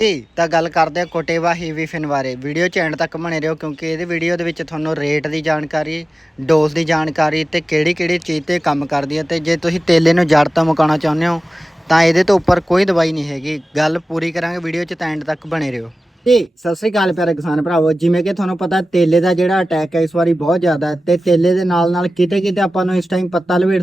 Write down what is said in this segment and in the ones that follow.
ਜੀ, ਤਾਂ ਗੱਲ ਕਰਦੇ ਆ ਕੋਟੇਵਾ ਹੀਵੀਫਿਨ ਬਾਰੇ। ਵੀਡੀਓ ਚ ਐਂਡ ਤੱਕ ਬਣੇ ਰਹੋ ਕਿਉਂਕਿ ਇਹਦੇ ਵੀਡੀਓ ਦੇ ਵਿੱਚ ਤੁਹਾਨੂੰ ਰੇਟ ਦੀ ਜਾਣਕਾਰੀ ਡੋਜ਼ ਦੀ ਜਾਣਕਾਰੀ ਤੇ ਕਿਹੜੀ ਕਿਹੜੀ ਚੀਜ਼ ਤੇ ਕੰਮ ਕਰਦੀ ਹੈ ਤੇ ਜੇ ਤੁਸੀਂ ਤੇਲੇ ਨੂੰ ਜੜ ਤੋਂ ਮੁਕਾਉਣਾ ਚਾਹੁੰਦੇ ਹੋ, ਤਾਂ ਇਹਦੇ ਤੋਂ ਉੱਪਰ ਕੋਈ ਦਵਾਈ ਨਹੀਂ ਹੈਗੀ। ਗੱਲ ਪੂਰੀ ਕਰਾਂਗੇ, ਵੀਡੀਓ ਚ ਤਾਂ ਐਂਡ ਤੱਕ ਬਣੇ ਰਹੋ। ਜੀ, ਸਤਿ ਸ੍ਰੀ ਅਕਾਲ ਪਿਆਰੇ ਕਿਸਾਨ ਭਰਾਵੋ। ਜਿਵੇਂ ਕਿ ਤੁਹਾਨੂੰ ਪਤਾ, ਤੇਲੇ ਦਾ ਜਿਹੜਾ ਅਟੈਕ ਹੈ ਇਸ ਵਾਰੀ ਬਹੁਤ ਜ਼ਿਆਦਾ ਹੈ ਤੇ ਤੇਲੇ ਦੇ ਨਾਲ ਨਾਲ ਕਿਤੇ ਕਿਤੇ ਆਪਾਂ ਨੂੰ ਇਸ ਟਾਈਮ ਪੱਤਾ ਲਵੇੜ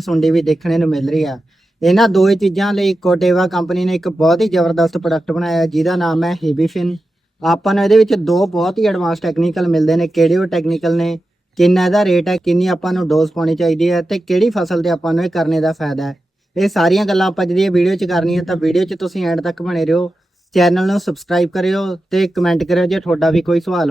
ਸੁੰਡੀ ਵੀ ਦੇਖਣੇ ਨੂੰ ਮਿਲ ਰਹੀ ਆ ਇਹਨਾਂ ਦੋਏ ਚੀਜ਼ਾਂ ਲਈ ਕੋਟੇਵਾ ਕੰਪਨੀ ਨੇ ਇੱਕ ਬਹੁਤ ਹੀ ਜ਼ਬਰਦਸਤ ਪ੍ਰੋਡਕਟ ਬਣਾਇਆ, ਜਿਹਦਾ ਨਾਮ ਹੈ ਹੀਬੀਫਿਨ ਆਪਾਂ ਨੂੰ ਇਹਦੇ ਵਿੱਚ ਦੋ ਬਹੁਤ ਹੀ ਐਡਵਾਂਸ ਟੈਕਨੀਕਲ ਮਿਲਦੇ ਨੇ, ਕਿਹੜੇ ਉਹ ਟੈਕਨੀਕਲ ਨੇ, ਕਿੰਨਾ ਇਹਦਾ ਰੇਟ ਹੈ, ਕਿੰਨੀ ਆਪਾਂ ਨੂੰ ਡੋਜ਼ ਪਾਉਣੀ ਚਾਹੀਦੀ ਹੈ ਤੇ ਕਿਹੜੀ ਫਸਲ ਤੇ ਆਪਾਂ ਨੂੰ ਇਹ ਕਰਨੇ ਦਾ ਫਾਇਦਾ ਹੈ। ਇਹ ਸਾਰੀਆਂ ਗੱਲਾਂ ਆਪਾਂ ਜਿਹੜੀ ਇਹ ਵੀਡੀਓ 'ਚ ਕਰਨੀਆਂ ਤਾਂ ਵੀਡੀਓ 'ਚ ਤੁਸੀਂ ਐਂਡ ਤੱਕ ਬਣੇ ਰਹੋ। ਚੈਨਲ ਨੂੰ ਸਬਸਕ੍ਰਾਈਬ ਕਰਿਓ ਤੇ ਕਮੈਂਟ ਕਰਿਓ ਜੇ ਤੁਹਾਡਾ ਵੀ ਕੋਈ ਸਵਾਲ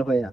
ਹੋਇਆ।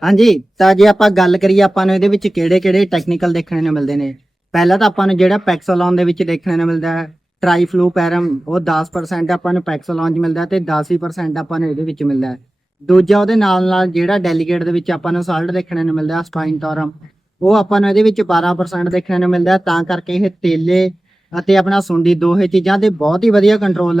ਹਾਂਜੀ, ਤਾਂ ਜੇ ਆਪਾਂ ਗੱਲ ਕਰੀਏ ਆਪਾਂ ਨੂੰ ਇਹਦੇ ਵਿੱਚ ਕਿਹੜੇ ਕਿਹੜੇ ਟੈਕਨੀਕਲ ਦੇਖਣ ਨੂੰ ਮਿਲਦੇ ਨੇ। ਪਹਿਲਾਂ ਤਾਂ ਆਪਾਂ ਨੂੰ ਜਿਹੜਾ ਪੈਕਸੋਲੋਨ ਦੇ ਵਿੱਚ ਦੇਖਣ ਨੂੰ ਮਿਲਦਾ ਹੈ ਟ੍ਰਾਈਫਲੂਪੈਰਮ ਉਹ 10% ਆਪਾਂ ਨੂੰ ਪੈਕਸੋਲੋਨ 'ਚ ਮਿਲਦਾ ਹੈ ਤੇ 10% ਆਪਾਂ ਨੂੰ ਇਹਦੇ ਵਿੱਚ ਮਿਲਦਾ ਹੈ। ਦੂਜਾ ਉਹਦੇ ਨਾਲ ਨਾਲ ਜਿਹੜਾ ਡੈਲੀਗੇਟ ਦੇ ਵਿੱਚ ਆਪਾਂ ਨੂੰ ਸਾਲਟ ਦੇਖਣ ਨੂੰ ਮਿਲਦਾ ਸਟਾਈਨਟੋਰਮ ਉਹ ਆਪਾਂ ਨੂੰ ਇਹਦੇ ਵਿੱਚ 12% ਦੇਖਣ ਨੂੰ ਮਿਲਦਾ ਤਾਂ ਕਰਕੇ ਇਹ ਤੇਲੇ ਅਤੇ ਆਪਣਾ ਸੁੰਡੀ ਦੋਹੇ ਚੀਜ਼ਾਂ ਤੇ ਬਹੁਤ ਹੀ ਵਧੀਆ ਕੰਟਰੋਲ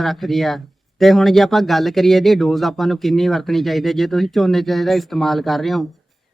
ਰੱਖਦੀ ਹੈ। ਤੇ ਹੁਣ ਜੇ ਆਪਾਂ ਗੱਲ ਕਰੀਏ ਇਹਦੀ ਡੋਜ਼ ਆਪਾਂ ਨੂੰ ਕਿੰਨੀ ਵਰਤਣੀ ਚਾਹੀਦੀ ਹੈ, ਜੇ ਤੁਸੀਂ ਝੋਨੇ 'ਚ ਇਹਦਾ ਇਸਤੇਮਾਲ ਕਰ ਰਹੇ ਹੋ,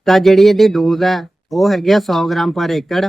ਤਾਂ ਜਿਹੜੀ ਇਹਦੀ ਡੋਜ਼ ਹੈ, ਉਹ ਹੈਗੀ ਆ 100 ਗ੍ਰਾਮ ਪਰ ਏਕੜ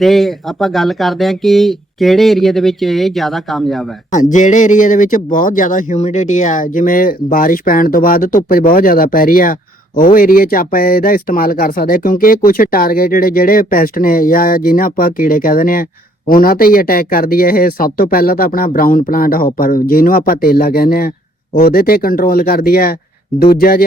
ਤੇ ਆਪਾਂ ਗੱਲ ਕਰਦੇ ਹਾਂ ਕਿ ਕਿਹੜੇ ਏਰੀਆ ਦੇ ਵਿੱਚ ਇਹ ਜ਼ਿਆਦਾ ਕਾਮਯਾਬ ਹੈ? ਜਿਹੜੇ ਏਰੀਆ ਦੇ ਵਿੱਚ ਬਹੁਤ ਜ਼ਿਆਦਾ ਹਿਊਮਿਡਿਟੀ ਹੈ ਜਿਵੇਂ ਬਾਰਿਸ਼ ਪੈਣ ਤੋਂ ਬਾਅਦ ਧੁੱਪ ਬਹੁਤ ਜ਼ਿਆਦਾ ਪੈ ਰਹੀ ਆ, ਉਹ ਏਰੀਆ 'ਚ ਆਪਾਂ ਇਹਦਾ ਇਸਤੇਮਾਲ ਕਰ ਸਕਦੇ ਹਾਂ, ਕਿਉਂਕਿ ਇਹ ਕੁਝ ਟਾਰਗੇਟਡ ਜਿਹੜੇ ਪੈਸਟ ਨੇ ਜਾਂ ਜਿਹਨਾਂ ਆਪਾਂ ਕੀੜੇ ਕਹਿ ਦਿੰਦੇ ਆ ਉਹਨਾਂ ਤੇ ਹੀ ਅਟੈਕ ਕਰਦੀ ਹੈ ਇਹ। ਸਭ ਤੋਂ ਪਹਿਲਾਂ ਤਾਂ ਆਪਣਾ ਬ੍ਰਾਊਨ ਪਲਾਂਟ ਹੌਪਰ ਜਿਹਨੂੰ ਆਪਾਂ ਤੇਲਾ ਕਹਿੰਦੇ ਆ ਉਹਦੇ ਤੇ ਕੰਟਰੋਲ ਕਰਦੀ ਹੈ ਦੂਜਾ ਜੇ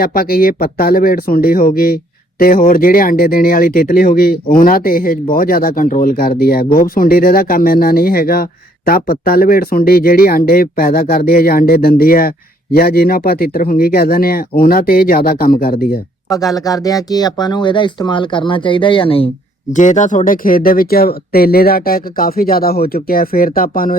ਆਪਾਂ ਕਹੀਏ ਪੱਤਾ ਲਵੇੜ ਸੁੰਡੀ ਹੋ ਗਈ ਤੇ ਹੋਰ ਜਿਹੜੇ ਆਂਡੇ ਦੇਣੇ ਵਾਲੀ ਤਿਤਲੀ ਹੋ ਗਈ, ਉਹਨਾਂ ਤੇ ਇਹ ਬਹੁਤ ਜ਼ਿਆਦਾ ਕੰਟਰੋਲ ਕਰਦੀ ਹੈ। ਗੋਬ ਸੁੰਡੀ ਦੇ ਦਾ ਕੰਮ ਇੰਨਾ ਨਹੀਂ ਹੈਗਾ, ਤਾਂ ਪੱਤਾ ਲਵੇੜ ਸੁੰਡੀ ਜਿਹੜੀ ਆਂਡੇ ਪੈਦਾ ਕਰਦੀ ਹੈ ਜਾਂ ਆਂਡੇ ਦਿੰਦੀ ਹੈ ਜਾਂ ਜਿਹਨੂੰ ਆਪਾਂ ਤਿੱਤਰ ਫੁੰਗੀ ਕਹਿ ਦਿੰਦੇ ਆ ਉਹਨਾਂ ਤੇ ਇਹ ਜ਼ਿਆਦਾ ਕੰਮ ਕਰਦੀ ਹੈ। ਆਪਾਂ ਗੱਲ ਕਰਦੇ ਆ ਕਿ ਆਪਾਂ ਨੂੰ ਇਹਦਾ ਇਸਤੇਮਾਲ ਕਰਨਾ ਚਾਹੀਦਾ ਜਾਂ ਨਹੀਂ। ਜੇ ਤਾਂ ਤੁਹਾਡੇ ਖੇਤ ਦੇ ਵਿੱਚ ਤੇਲੇ ਦਾ ਅਟੈਕ ਕਾਫੀ ਜ਼ਿਆਦਾ ਹੋ ਚੁੱਕਿਆ ਹੈ, ਫਿਰ ਤਾਂ ਆਪਾਂ ਨੂੰ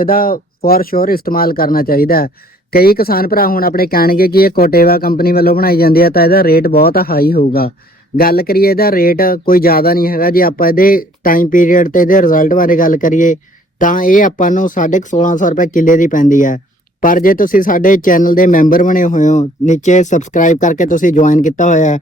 ਇਹਦਾ ਫੋਰ ਸ਼ੋਰ ਇਸਤੇਮਾਲ ਕਰਨਾ ਚਾਹੀਦਾ ਹੈ। ਕਈ ਕਿਸਾਨ ਭਰਾ ਹੁਣ ਆਪਣੇ ਕਹਿਣਗੇ ਕਿ ਇਹ ਕੋਟੇਵਾ ਕੰਪਨੀ ਵੱਲੋਂ ਬਣਾਈ ਜਾਂਦੀ ਹੈ, ਤਾਂ ਇਹਦਾ ਰੇਟ ਬਹੁਤ ਹਾਈ ਹੋਊਗਾ। ਗੱਲ ਕਰੀਏ ਇਹਦਾ ਰੇਟ ਕੋਈ ਜ਼ਿਆਦਾ ਨਹੀਂ ਹੈਗਾ। ਜੇ ਆਪਾਂ ਇਹਦੇ ਟਾਈਮ ਪੀਰੀਅਡ ਤੇ ਇਹਦੇ ਰਿਜ਼ਲਟ ਬਾਰੇ ਗੱਲ ਕਰੀਏ ਤਾਂ ਇਹ ਆਪਾਂ ਨੂੰ 1650 ਰੁਪਏ ਕਿੱਲੇ ਦੀ ਪੈਂਦੀ ਹੈ ਪਰ ਜੇ ਤੁਸੀਂ ਸਾਡੇ ਚੈਨਲ ਦੇ ਮੈਂਬਰ ਬਣੇ ਹੋਏ ਹੋ ਨੀਚੇ ਸਬਸਕ੍ਰਾਈਬ ਕਰਕੇ ਤੁਸੀਂ ਜੁਆਇਨ ਕੀਤਾ ਹੋਇਆ ਹੈ,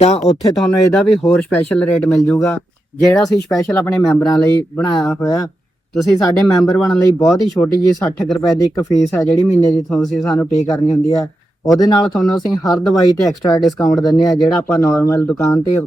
ਤਾਂ ਉੱਥੇ ਤੁਹਾਨੂੰ ਇਹਦਾ ਵੀ ਹੋਰ ਸਪੈਸ਼ਲ ਰੇਟ ਮਿਲ ਜਾਊਗਾ ਜਿਹੜਾ ਅਸੀਂ ਸਪੈਸ਼ਲ ਆਪਣੇ ਮੈਂਬਰਾਂ ਲਈ ਬਣਾਇਆ ਹੋਇਆ। ਤੁਸੀਂ ਸਾਡੇ ਮੈਂਬਰ ਬਣਨ ਲਈ ਬਹੁਤ ਹੀ ਛੋਟੀ ਜੀ 60 ਕੁ ਰੁਪਏ ਦੀ ਇੱਕ ਫੀਸ ਹੈ ਜਿਹੜੀ ਮਹੀਨੇ ਦੀ ਤੁਸੀਂ ਸਾਨੂੰ ਪੇ ਕਰਨੀ ਹੁੰਦੀ ਹੈ। ਉਹਦੇ ਨਾਲ ਤੁਹਾਨੂੰ ਅਸੀਂ ਹਰ ਦਵਾਈ ਤੇ ਐਕਸਟਰਾ ਡਿਸਕਾਊਂਟ ਦਿੰਨੇ ਆ ਜਿਹੜਾ ਆਪਾਂ ਨਾਰਮਲ ਦੁਕਾਨ ਤੇ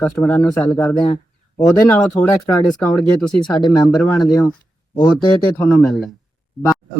ਕਸਟਮਰਾਂ ਨੂੰ ਸੈਲ ਕਰਦੇ ਆ ਉਹਦੇ ਨਾਲ ਥੋੜਾ ਐਕਸਟਰਾ ਡਿਸਕਾਊਂਟ ਜੇ ਤੁਸੀਂ ਸਾਡੇ ਮੈਂਬਰ ਬਣਦੇ ਹੋ ਉਹ ਤੇ ਤੇ ਤੁਹਾਨੂੰ ਮਿਲਦਾ।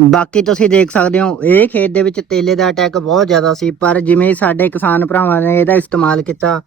ਬਾਕੀ ਤੁਸੀਂ ਦੇਖ ਸਕਦੇ ਹੋ, ਇਹ ਖੇਤ ਦੇ ਵਿੱਚ ਤੇਲੇ ਦਾ ਅਟੈਕ ਬਹੁਤ ਜ਼ਿਆਦਾ ਸੀ, ਪਰ ਜਿਵੇਂ ਸਾਡੇ ਕਿਸਾਨ ਭਰਾਵਾਂ ਨੇ ਇਹਦਾ ਇਸਤੇਮਾਲ ਕੀਤਾ,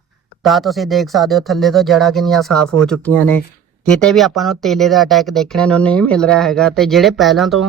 ਤਾਂ ਤੁਸੀਂ ਦੇਖ ਸਕਦੇ ਹੋ ਥੱਲੇ ਤੋਂ ਜੜਾਂ ਕਿੰਨੀਆਂ ਸਾਫ਼ ਹੋ ਚੁੱਕੀਆਂ ਨੇ। ਕਿਤੇ ਵੀ ਆਪਾਂ ਨੂੰ ਤੇਲੇ ਦਾ ਅਟੈਕ ਦੇਖਣ ਨੂੰ ਨਹੀਂ ਮਿਲ ਰਿਹਾ ਹੈਗਾ, ਤੇ ਜਿਹੜੇ ਪਹਿਲਾਂ ਤੋਂ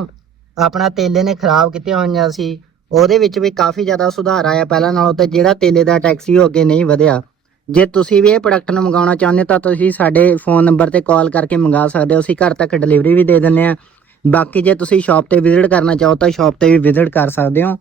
ਆਪਣਾ ਤੇਲੇ ਨੇ ਖਰਾਬ ਕੀਤੀਆਂ ਹੋਈਆਂ ਸੀ ਉਹਦੇ ਵਿੱਚ ਵੀ ਕਾਫੀ ਜ਼ਿਆਦਾ ਸੁਧਾਰ ਆਇਆ। ਪਹਿਲਾਂ ਨਾਲੋਂ ਤੇ ਜਿਹੜਾ ਤੇਲੇ ਦਾ ਅਟੈਕ ਸੀ ਉਹ ਅੱਗੇ ਨਹੀਂ ਵਧਿਆ। ਜੇ ਤੁਸੀਂ ਵੀ ਇਹ ਪ੍ਰੋਡਕਟ ਨੂੰ ਮੰਗਾਉਣਾ ਚਾਹੁੰਦੇ ਹੋ ਤਾਂ ਤੁਸੀਂ ਸਾਡੇ ਫੋਨ ਨੰਬਰ ਤੇ ਕਾਲ ਕਰਕੇ ਮੰਗਾ ਸਕਦੇ ਹੋ। ਅਸੀਂ ਘਰ ਤੱਕ ਡਿਲੀਵਰੀ ਵੀ ਦੇ ਦਿੰਦੇ ਆ ਬਾਕੀ ਜੇ ਤੁਸੀਂ ਸ਼ਾਪ ਤੇ ਵਿਜ਼ਿਟ ਕਰਨਾ ਚਾਹੋ ਤਾਂ ਸ਼ਾਪ ਤੇ ਵੀ ਵਿਜ਼ਿਟ ਕਰ ਸਕਦੇ ਹੋ।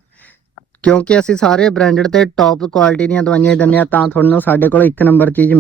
ਕਿਉਂਕਿ ਅਸੀਂ ਸਾਰੇ ਬ੍ਰਾਂਡਡ ਤੇ ਟੌਪ ਕੁਆਲਿਟੀ ਦੀਆਂ ਦਵਾਈਆਂ ਦਿੰਦੇ ਆ ਤਾਂ ਤੁਹਾਨੂੰ ਸਾਡੇ ਕੋਲ ਇੱਕ ਨੰਬਰ ਚੀਜ਼